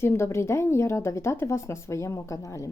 Всім добрий день! Я рада вітати вас на своєму каналі.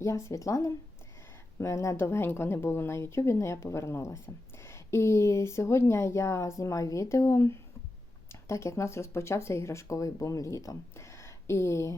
Я Світлана. Мене довгенько не було на Ютубі, але я повернулася. І сьогодні я знімаю відео, так як в нас розпочався іграшковий бум літом. І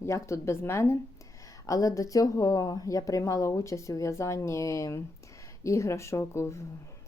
як тут без мене. Але до цього я приймала участь у в'язанні іграшок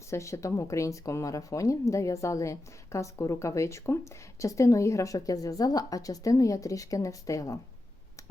все ще тому українському марафоні, де в'язали казку рукавичку. Частину іграшок я зв'язала, а частину я трішки не встигла.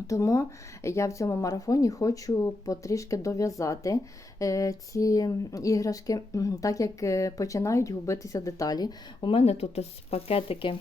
Тому я в цьому марафоні хочу потрішки дов'язати е, ці іграшки, так як е, починають губитися деталі. У мене тут ось пакетики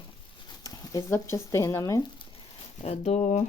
із запчастинами е, до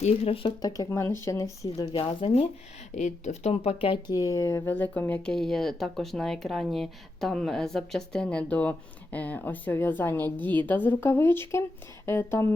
іграшок, так як в мене ще не всі дов'язані. І в тому пакеті великому, який є також на екрані, там е, запчастини до е, ось в'язання діда з рукавички. Е, Там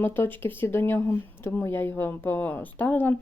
моточки всі до нього, тому я його поставила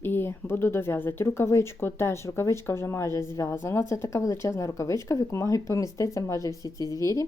і буду дов'язати. Рукавичку теж, рукавичка вже майже зв'язана. Це така величезна рукавичка, в яку мають поміститися майже всі ці звірі. Е,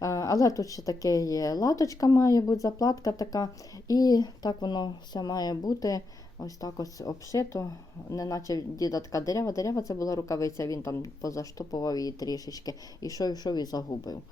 Але тут ще таке є латочка, має бути заплатка така. І так воно все має бути. Ось так ось обшито, неначе діда така дерева. Дерева це була рукавиця, він там позаштопував її трішечки. І йшов, йшов і загубив.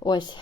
Ось.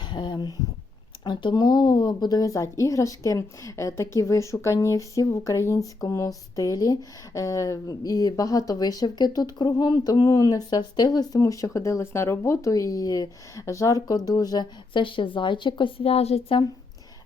Тому буду в'язати іграшки, е, такі вишукані, всі в українському стилі. Е, І багато вишивки тут кругом, тому не все встиглось, тому що ходилось на роботу і жарко дуже. Це ще зайчик ось в'яжеться.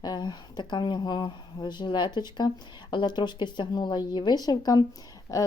Е, Така в нього жилеточка, але трошки стягнула її вишивка.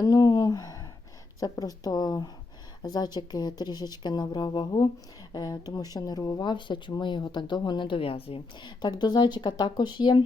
Ну, це просто зайчик е, трішечки набрав вагу, е, тому що нервувався, чому його так довго не дов'язую. Так, до зайчика також є.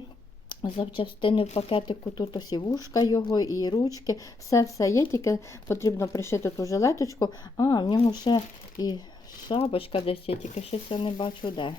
Запчастини в пакетику, тут ось і вушка його, і ручки, все-все є, тільки потрібно пришити ту жилеточку. А, в нього ще і шапочка десь є, тільки щось я не бачу де.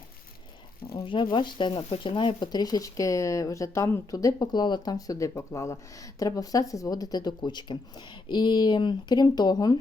Вже, бачите, починає потрішечки, вже там туди поклала, там сюди поклала. Треба все це зводити до кучки. І крім того,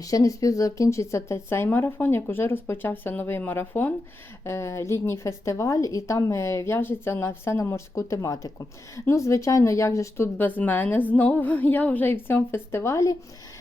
ще не спів закінчиться цей марафон, як вже розпочався новий марафон, е, літній фестиваль, і там е, в'яжеться на все на морську тематику. Ну, звичайно, як же ж тут без мене знову, я вже і в цьому фестивалі.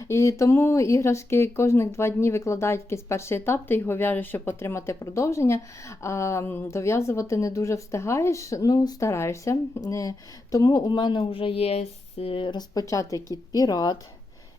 І тому іграшки кожних два дні викладають якийсь перший етап, ти його в'яжеш, щоб отримати продовження. А дов'язувати не дуже встигаєш, ну стараєшся. Е, Тому у мене вже є е, розпочатий кіт пірат,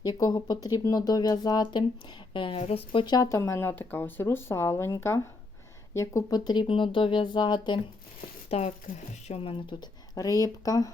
якого потрібно дов'язати. Е, Розпочата в мене така ось русалонька, яку потрібно дов'язати. Так, що в мене тут? Рибка.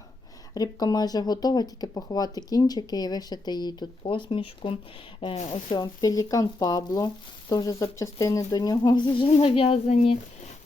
Рибка майже готова, тільки поховати кінчики і вишити їй тут посмішку. Е, ось пелікан Пабло, теж запчастини до нього вже нав'язані.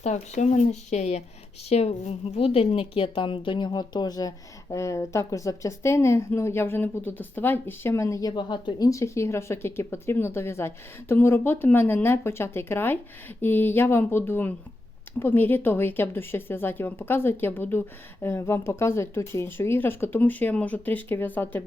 Так, що в мене ще є? Ще будильник є там, до нього теж е, також запчастини. Ну, я вже не буду доставати. І ще в мене є багато інших іграшок, які потрібно дов'язати. Тому роботи в мене не початий край. І я вам буду. По мірі того, як я буду щось в'язати і вам показувати, я буду е, вам показувати ту чи іншу іграшку, тому що я можу трішки в'язати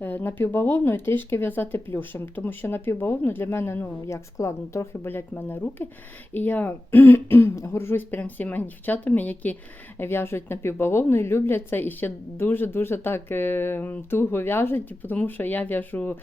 е, напівбавовну і трішки в'язати плюшем, тому що напівбавовну для мене ну, як складно, трохи болять в мене руки. І я горжусь прям всіма дівчатами, які в'яжуть напівбавовну і люблять це, і ще дуже-дуже так е, туго в'яжуть, тому що я в'яжу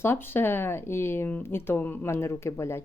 слабше і, і то в мене руки болять.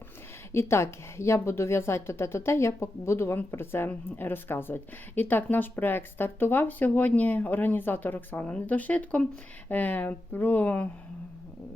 І так, я буду в'язати те, то те, я буду вам про це розказувати. І так, наш проект стартував сьогодні. Організатор Оксана Недошитко. Е, Про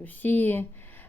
всі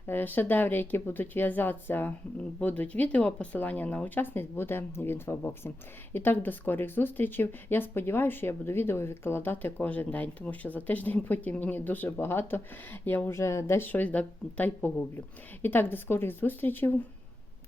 е, шедеври, які будуть в'язатися, будуть відео, посилання на учасниць буде в інфобоксі. І так, до скорих зустрічей. Я сподіваюся, що я буду відео викладати кожен день, тому що за тиждень потім мені дуже багато. Я вже десь щось та й погублю. І так, до скорих зустрічей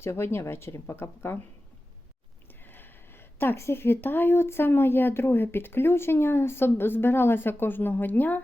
сьогодні ввечері. Пока-пока. Так, всіх вітаю. Це моє друге підключення. Збиралася кожного дня.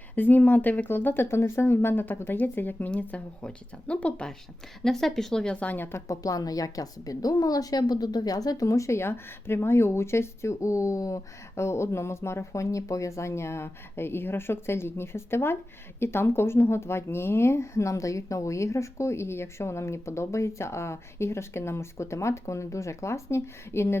Знімати, викладати, то не все в мене так вдається, як мені цього хочеться. Ну, по-перше, не все пішло в'язання так по плану, як я собі думала, що я буду дов'язувати, тому що я приймаю участь у одному з марафонів по в'язання е, іграшок. Це літній фестиваль, і там кожного два дні нам дають нову іграшку. І якщо вона мені подобається, а іграшки на морську тематику вони дуже класні і не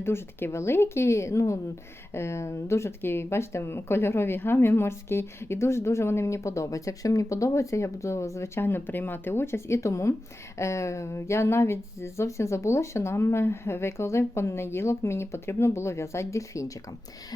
дуже такі великі. ну, е, Дуже такі, бачите, кольорові гамі морські, і дуже-дуже вони мені подобаються. Якщо мені подобається, я буду звичайно приймати участь. І тому е, я навіть зовсім забула, що нам виклали в понеділок, мені потрібно було в'язати дельфінчика.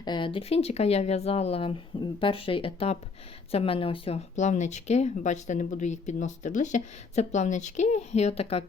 Е, дельфінчика я в'язала перший етап. Це в мене ось плавнички. Бачите, не буду їх підносити ближче. Це плавнички, і отака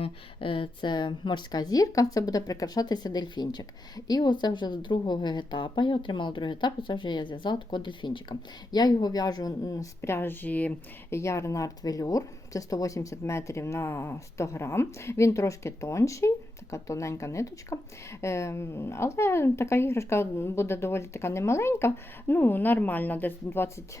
е, це морська зірка, це буде прикрашатися дельфінчик. І оце вже з другого етапу. Я отримала другий етап, це вже я зв'язала такого дельфінчика. Я його в'яжу з пряжі Ярнард Velour. Це 180 метрів на 100 грам. Він трошки тонший, така тоненька ниточка. Ем, але така іграшка буде доволі така немаленька, ну нормальна, десь 20,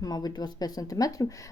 мабуть, 25 см.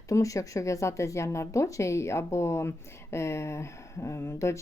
Тому що якщо в'язати з Ярнард Дочі або е,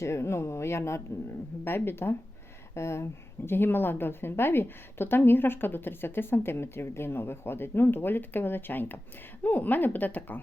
е, ну, Ярнард Бебі, да? е, Гімала Dolphin Baby, то там іграшка до 30 см длину виходить. Ну, доволі таки величенька. Ну, у мене буде така.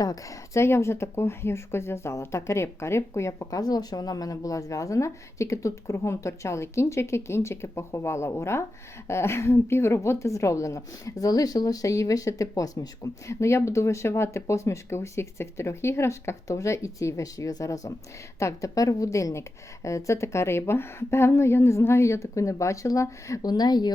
Так, це я вже таку іграшку зв'язала. Так, рибка. Рибку я показувала, що вона в мене була зв'язана. Тільки тут кругом торчали кінчики, кінчики поховала. Ура! Е, Пів роботи зроблено. Залишилося ще їй вишити посмішку. Ну, я буду вишивати посмішки у всіх цих трьох іграшках, то вже і цій вишию заразом. Так, тепер будильник. Е, Це така риба. Певно, я не знаю, я таку не бачила. У неї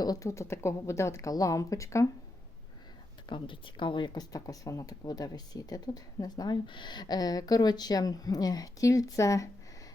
отут такого буде така лампочка. Буде цікаво, якось так ось вона так буде висіти тут, не знаю. Е, коротше, е, тільце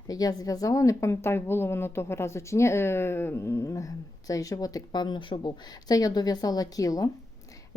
я зв'язала, не пам'ятаю, було воно того разу чи ні. Е, цей животик, певно, що був. Це я дов'язала тіло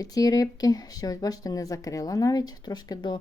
цієї рибки. Ще ось, бачите, не закрила навіть, трошки до,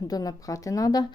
до напхати треба.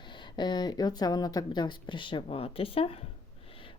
І оце воно так буде ось пришиватися.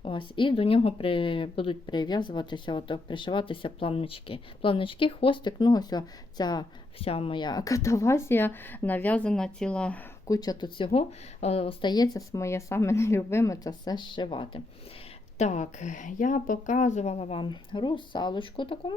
Ось, і до нього при, будуть прив'язуватися, от, пришиватися плавнички. Плавнички, хвостик, ну ось ця вся моя катавасія нав'язана ціла куча тут всього. Е, Остається моє саме нелюбиме це все зшивати. Так, я показувала вам русалочку таку.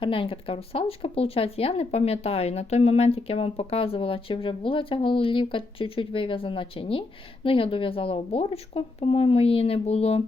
Гарненька така русалочка, виходить. Я не пам'ятаю на той момент, як я вам показувала, чи вже була ця голівка чуть-чуть вив'язана, чи ні. Ну, я дов'язала оборочку, по-моєму, її не було.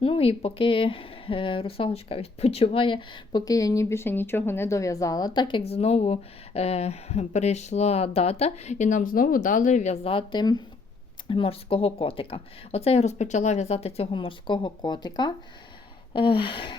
Ну і поки е, русалочка відпочиває, поки я ні більше нічого не дов'язала, так як знову е, прийшла дата, і нам знову дали в'язати морського котика. Оце я розпочала в'язати цього морського котика.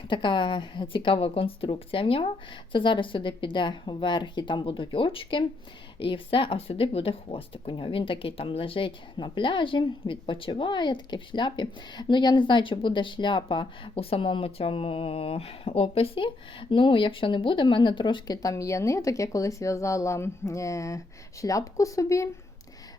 Така цікава конструкція в нього. Це зараз сюди піде вверх і там будуть очки. І все, а сюди буде хвостик у нього. Він такий там лежить на пляжі, відпочиває, такий в шляпі. Ну, я не знаю, чи буде шляпа у самому цьому описі. Ну, якщо не буде, в мене трошки там є ниток. Я колись в'язала е, шляпку собі.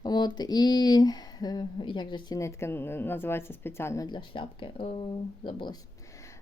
От, і е, як же ці нитки називаються спеціально для шляпки? Забулась.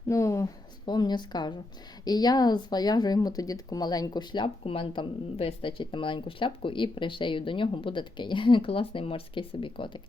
Ну, спомню, скажу. І я зв'яжу йому тоді таку маленьку шляпку, у мене там вистачить на маленьку шляпку, і пришию до нього буде такий класний морський собі котик.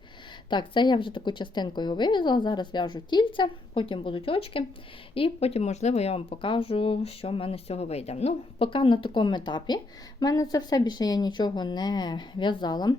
Так, це я вже таку частинку його вивізла. Зараз в'яжу тільця, потім будуть очки, і потім, можливо, я вам покажу, що в мене з цього вийде. Ну, поки на такому етапі в мене це все більше я нічого не в'язала.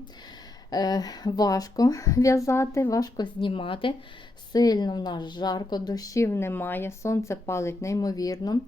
Е, важко в'язати, важко знімати. Сильно в нас жарко, дощів немає, сонце палить неймовірно.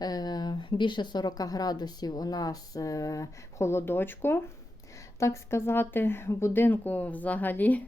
Е, більше 40 градусів у нас е, холодочку, так сказати. В будинку взагалі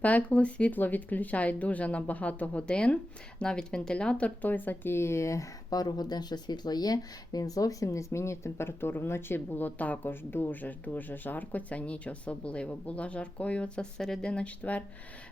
пекло, світло відключають дуже на багато годин. Навіть вентилятор той за ті пару годин, що світло є, він зовсім не змінює температуру. Вночі було також дуже-дуже жарко. Ця ніч особливо була жаркою. Це середина четвер.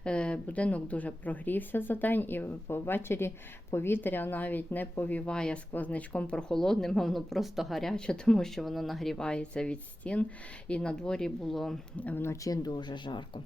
Е, Будинок дуже прогрівся за день, і ввечері повітря навіть не повіває сквознячком прохолодним, а воно просто гаряче, тому що воно нагрівається від стін. І на дворі було вночі дуже жарко.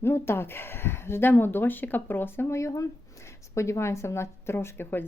Ну так, ждемо дощика, просимо його. Сподіваємося, в нас трошки хоч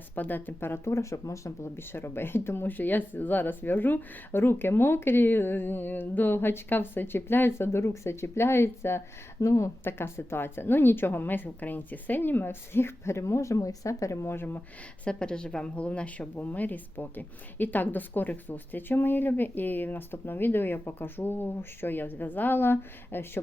спаде температура, щоб можна було більше робити. Тому що я зараз в'яжу, руки мокрі, е, до гачка все чіпляється, до рук все чіпляється. Ну, така ситуація. Ну нічого, ми українці сильні, ми всіх переможемо і все переможемо, все переживемо. Головне, щоб був мир і спокій. І так, до скорих зустрічей, мої любі. І в наступному відео я покажу, що я зв'язала, е, що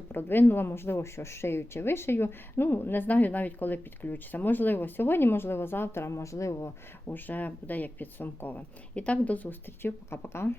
продвинула, можливо, що шию чи вишию. Ну, не знаю навіть коли підключиться. Можливо, сьогодні, можливо, завтра, можливо, вже буде як підсумкове. І так, до зустрічі. Пока-пока.